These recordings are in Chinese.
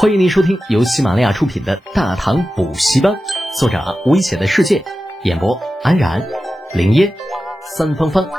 欢迎您收听由喜马拉雅出品的《大唐补习班》，作者危险的世界，演播安然、林烟、三芳芳，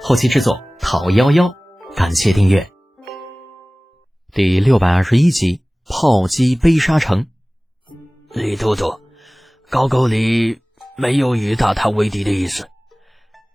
后期制作陶幺幺。感谢订阅。第六百二十一集：炮击悲沙城。李都督，高句丽没有与大唐为敌的意思，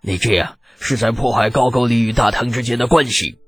你这样是在破坏高句丽与大唐之间的关系。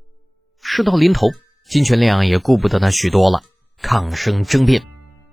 事到临头，金泉亮也顾不得那许多了。抗声争辩，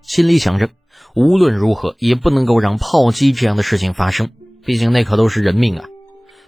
心里想着，无论如何也不能够让炮击这样的事情发生，毕竟那可都是人命啊！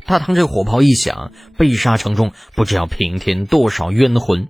大唐这火炮一响，被杀城中不知要平添多少冤魂。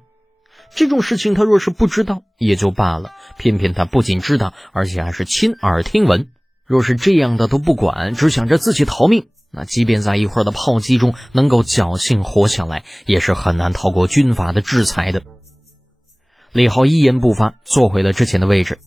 这种事情他若是不知道也就罢了，偏偏他不仅知道，而且还是亲耳听闻。若是这样的都不管，只想着自己逃命，那即便在一会儿的炮击中能够侥幸活下来，也是很难逃过军法的制裁的。李浩一言不发，坐回了之前的位置，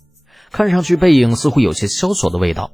看上去背影似乎有些萧索的味道。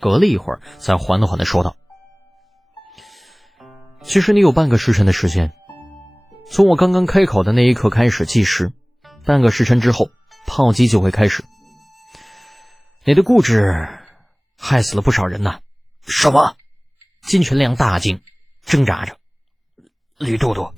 隔了一会儿，才缓缓的说道：“其实你有半个时辰的时间，从我刚刚开口的那一刻开始计时，半个时辰之后，炮击就会开始。你的固执，害死了不少人呐！”什么？金全亮大惊，挣扎着：“吕都督，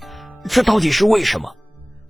这到底是为什么？”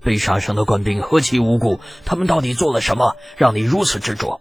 被杀城的官兵何其无辜？他们到底做了什么，让你如此执着？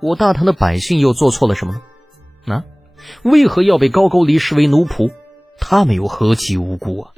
我大唐的百姓又做错了什么呢？啊，为何要被高句丽视为奴仆？他们又何其无辜啊！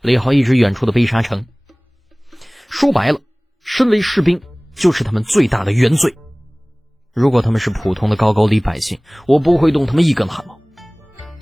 李浩一直远处的被杀城，说白了，身为士兵就是他们最大的原罪。如果他们是普通的高句丽百姓，我不会动他们一根汗毛；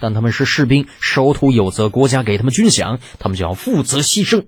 但他们是士兵，守土有责，国家给他们军饷，他们就要负责牺牲。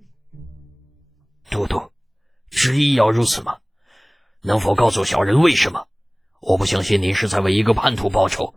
都督，执意要如此吗？能否告诉小人为什么？我不相信您是在为一个叛徒报仇，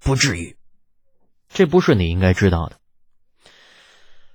不至于。这不是你应该知道的。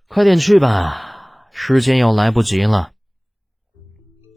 快点去吧，时间要来不及了。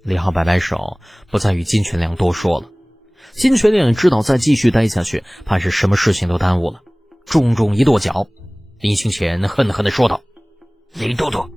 李浩摆摆手，不再与金全亮多说了。金全亮知道再继续待下去，怕是什么事情都耽误了，重重一跺脚，临行前恨恨的说道：“李都督。”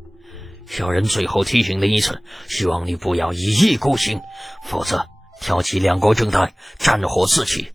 小人最后提醒您一次，希望你不要一意孤行，否则挑起两国争端，战火四起，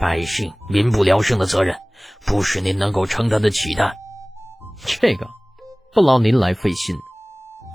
百姓民不聊生的责任，不是您能够承担得起的。这个不劳您来费心，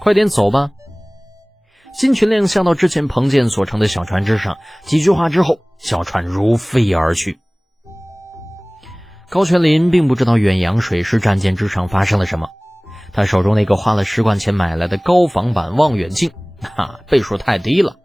快点走吧。金群亮下到之前彭建所乘的小船之上，几句话之后，小船如飞而去。高全林并不知道远洋水师战舰之上发生了什么。他手中那个花了十贯钱买来的高仿版望远镜，哈，倍数太低了，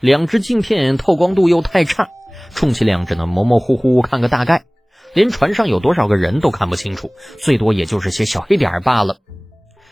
两只镜片透光度又太差，充其量只能模模糊糊看个大概，连船上有多少个人都看不清楚，最多也就是些小黑点罢了。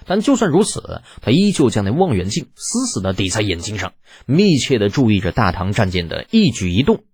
但就算如此，他依旧将那望远镜死死地抵在眼睛上，密切地注意着大唐战舰的一举一动，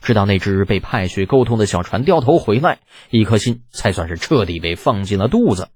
直到那只被派去沟通的小船掉头回来，一颗心才算是彻底被放进了肚子。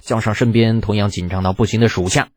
叫上身边同样紧张到不行的属下，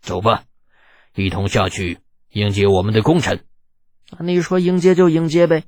走吧，一同下去迎接我们的功臣。你说迎接就迎接呗。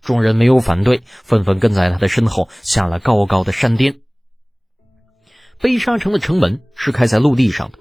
众人没有反对，纷纷跟在他的身后下了高高的山巅。悲沙城的城门是开在陆地上的，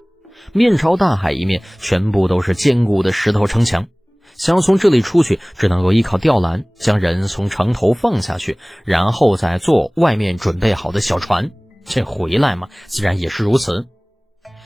面朝大海一面全部都是坚固的石头城墙。想要从这里出去，只能够依靠吊篮将人从城头放下去，然后再坐外面准备好的小船。这回来嘛，自然也是如此。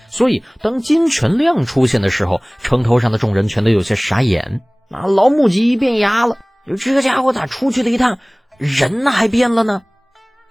所以，当金全亮出现的时候，城头上的众人全都有些傻眼。那，老母鸡变鸭了！这家伙咋出去了一趟，人呢还变了呢？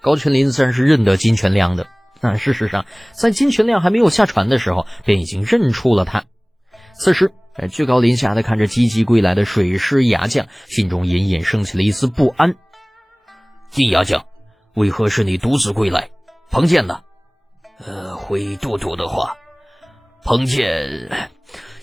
高全林自然是认得金全亮的。那事实上，在金全亮还没有下船的时候，便已经认出了他。此时，居高临下的看着积极归来的水师牙将，心中隐隐升起了一丝不安。金牙将，为何是你独自归来？彭建呢？呃，回都督的话，彭建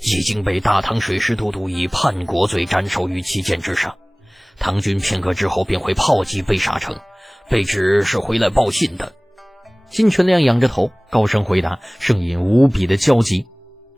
已经被大唐水师都督以叛国罪斩首于其剑之上。唐军片刻之后便会炮击被杀城，被指是回来报信的。金全亮仰着头，高声回答，声音无比的焦急。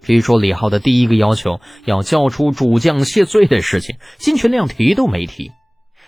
至于说李浩的第一个要求要交出主将谢罪的事情，金全亮提都没提。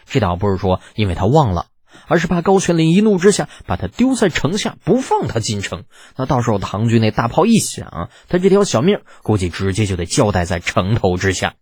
这倒不是说因为他忘了。而是怕高全林一怒之下把他丢在城下，不放他进城。那到时候唐军那大炮一响，他这条小命估计直接就得交代在城头之下。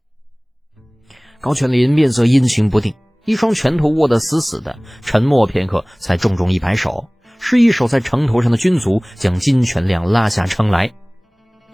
高全林面色阴晴不定，一双拳头握得死死的，沉默片刻，才重重一摆手，示意守在城头上的军卒将金全亮拉下城来。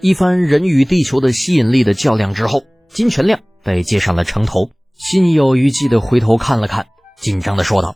一番人与地球的吸引力的较量之后，金全亮被接上了城头，心有余悸的回头看了看，紧张的说道：“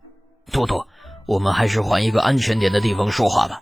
都督，我们还是换一个安全点的地方说话吧。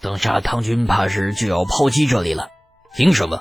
等下唐军怕是就要炮击这里了。凭什么？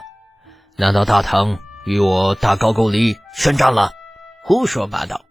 难道大唐与我大高句丽宣战了？胡说八道！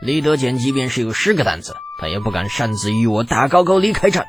李德俭即便是有十个胆子，他也不敢擅自与我大高句丽开战。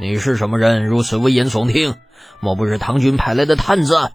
你是什么人？如此危言耸听？莫不是唐军派来的探子？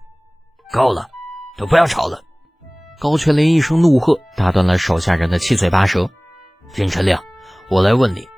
够了，都不要吵了！高全林一声怒喝，打断了手下人的七嘴八舌。金晨亮，我来问你，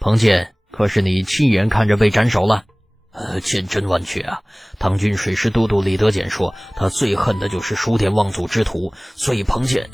彭建可是你亲眼看着被斩首了？呃，千真万确啊！唐军水师都督李德俭说，他最恨的就是书典望族之徒，所以彭建，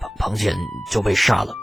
彭彭建就被杀了。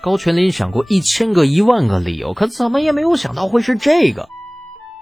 高全林想过一千个一万个理由，可怎么也没有想到会是这个。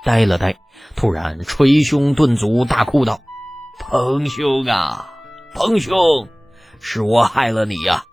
呆了呆，突然捶胸顿足，大哭道：“彭兄啊，彭兄，是我害了你呀！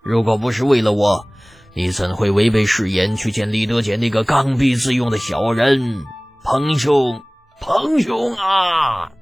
如果不是为了我，你怎会违背誓言去见李德俭那个刚愎自用的小人？彭兄，彭兄啊，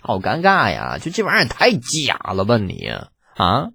好尴尬呀！就这玩意儿太假了吧你啊！”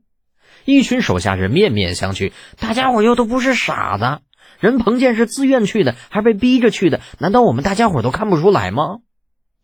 一群手下人面面相觑，大家伙又都不是傻子，人彭建是自愿去的，还被逼着去的？难道我们大家伙都看不出来吗？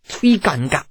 忒尴尬。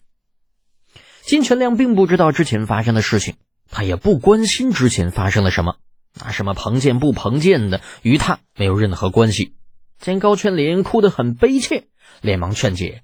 金全亮并不知道之前发生的事情，他也不关心之前发生了什么，那什么彭建不彭建的，与他没有任何关系。见高全林哭得很悲切，连忙劝解：“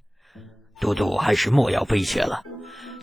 都督还是莫要悲切了，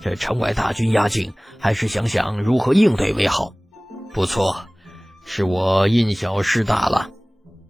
这城外大军压境，还是想想如何应对为好。”不错，是我因小失大了。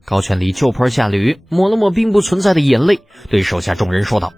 高全礼就坡下驴，抹了抹并不存在的眼泪，对手下众人说道：“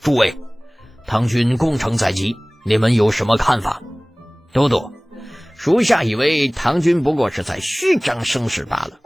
诸位，唐军攻城在即，你们有什么看法？”都督，属下以为唐军不过是在虚张声势罢了。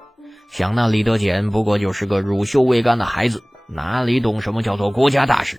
想那李德俭不过就是个乳臭未干的孩子，哪里懂什么叫做国家大事，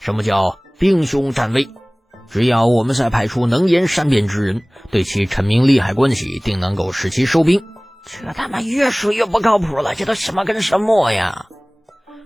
什么叫兵凶战危？只要我们再派出能言善辩之人，对其陈明利害关系，定能够使其收兵。这他妈越说越不靠谱了，这都什么跟什么呀？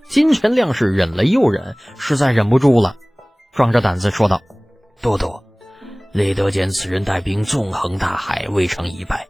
金全亮是忍了又忍，实在忍不住了，壮着胆子说道：“都督，李德俭此人带兵纵横大海，未尝一败。”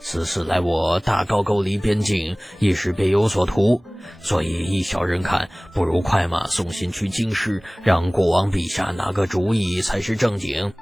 此次来我大高沟离边境，亦是别有所图，所以依小人看，不如快马送信去京师，让国王陛下拿个主意才是正经。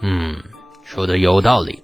嗯，说的有道理。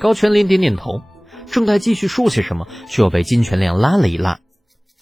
高全林点点头，正待继续说些什么，却又被金全亮拉了一拉。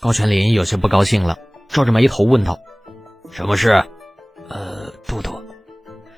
高全林有些不高兴了，皱着眉头问道：“什么事？”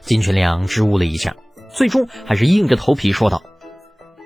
金全亮支吾了一下，最终还是硬着头皮说道。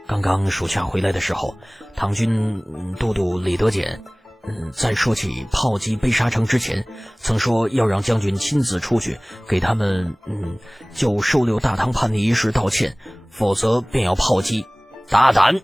刚刚属下回来的时候，唐军都督李德俭，嗯，在说起炮击悲沙城之前，曾说要让将军亲自出去给他们，嗯，就收留大唐叛逆一事道歉，否则便要炮击。大胆！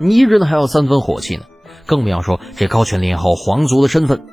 你一人还要三分火气呢，更不要说这高权林后皇族的身份。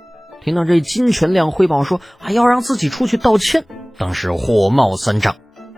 听到这金全亮汇报说还要让自己出去道歉，当时火冒三丈。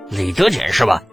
李德俭是吧？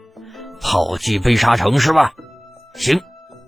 炮击悲沙城是吧？行，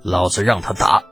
老子让他打，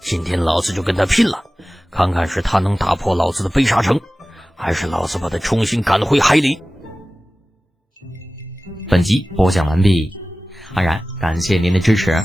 今天老子就跟他拼了，看看是他能打破老子的悲沙城，还是老子把他重新赶回海里。本集播讲完毕，安然感谢您的支持。